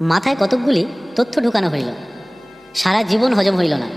মাথায় কতকগুলি তথ্য ঢুকানো হইল। সারা জীবন হজম হইল না।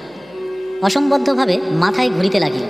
অসম্বদ্ধভাবে মাথায় ঘুরিতে লাগিল।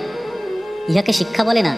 ইহাকে শিক্ষা বলে না,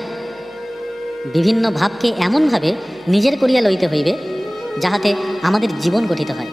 বিভিন্ন ভাবকে এমনভাবে নিজের করিয়া লইতে হইবে, যাহাতে আমাদের জীবন গঠিত হয়,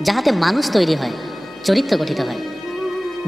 যাহাতে মানুষ তৈরি হয়, চরিত্র গঠিত হয়।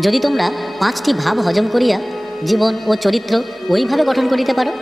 যদি তোমরা পাঁচটি ভাব হজম করিয়া জীবন ও চরিত্র ওইভাবে গঠন করিতে পারো,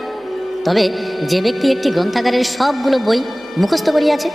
তবে যে ব্যক্তি একটি গ্রন্থাগারের সবগুলো বই মুখস্থ করিয়াছে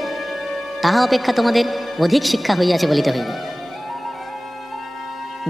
তাহা অপেক্ষা তোমাদের অধিক শিক্ষা হইয়াছে বলিতে হইবে।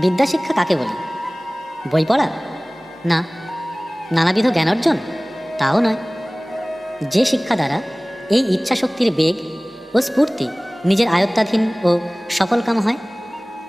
বিদ্যা শিক্ষা কাকে বলি? বই পড়া? না। নানাবিধ জ্ঞান অর্জন? তাও নয়। যে শিক্ষা দ্বারা এই ইচ্ছাশক্তির বেগ ও স্ফূর্তি নিজের আয়ত্তাধীন ও সফলকাম হয়,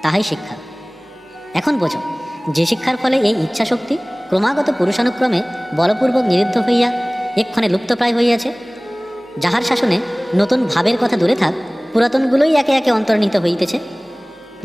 তাহাই শিক্ষা। এখন বোঝো, যে শিক্ষার ফলে এই ইচ্ছাশক্তি ক্রমাগত পুরুষানুক্রমে বলপূর্বক নিরুদ্ধ হইয়া এক্ষণে লুপ্তপ্রায় হইয়াছে যাহার শাসনে নতুন ভাবের কথা দূরে থাক, পুরাতনগুলোই একে একে অন্তর্নিহিত হইতেছে।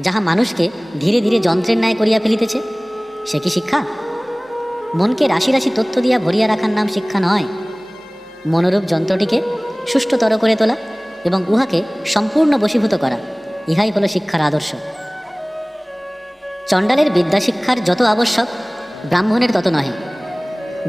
যাহা মানুষকে ধীরে ধীরে যন্ত্রের ন্যায় করিয়া ফেলিতেছে, সে কি শিক্ষা? মনকে রাশি রাশি তথ্য দিয়া ভরিয়া রাখার নাম শিক্ষা নয়। মনোরূপ যন্ত্রটিকে সুষ্ঠুতর করে তোলা এবং উহাকে সম্পূর্ণ বশীভূত করা, ইহাই হলো শিক্ষার আদর্শ। চণ্ডালের বিদ্যা শিক্ষার যত আবশ্যক, ব্রাহ্মণের তত নহে।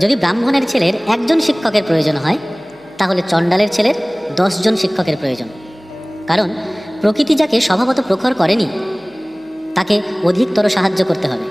যদি ব্রাহ্মণের ছেলের একজন শিক্ষকের প্রয়োজন হয় তাহলে চণ্ডালের ছেলের দশজন শিক্ষকের প্রয়োজন। কারণ প্রকৃতি যাকে স্বভাবত প্রখর করেনি, তাকে অধিকতর সাহায্য করতে হবে।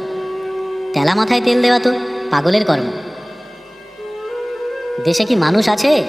তেলা মাথায় তেল দেওয়া তো পাগলের কর্ম। দেশে কি মানুষ আছে?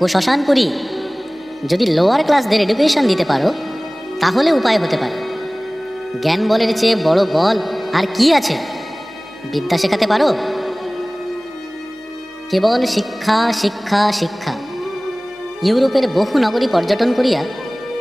ও শ্মশানপুরী। যদি লোয়ার ক্লাসদের এডুকেশন দিতে পারো, তাহলে উপায় হতে পারে। জ্ঞান বলের চেয়ে বড় বল আর কি আছে? বিদ্যা শেখাতে পারো? কেবল শিক্ষা শিক্ষা শিক্ষা। ইউরোপের বহু নগরী পর্যটন করিয়া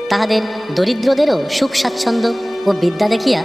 তাহাদের দরিদ্রদেরও সুখ স্বাচ্ছন্দ্য ও বিদ্যা দেখিয়া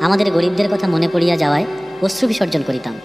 আমাদের গরিবদের কথা মনে পড়িয়া যাওয়ায় অশ্রু বিসর্জন করিতাম।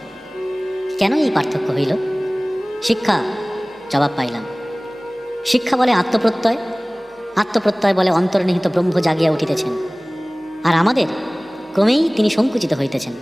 কেন এই পার্থক্য হইল? শিক্ষা, জবাব পাইলাম। শিক্ষা বলে আত্মপ্রত্যয় আত্মপ্রত্যয় বলে অন্তর্নিহিত ব্রহ্ম জাগিয়া উঠিতেছেন। আর আমাদের ক্রমেই তিনি সংকুচিত হইতেছেন।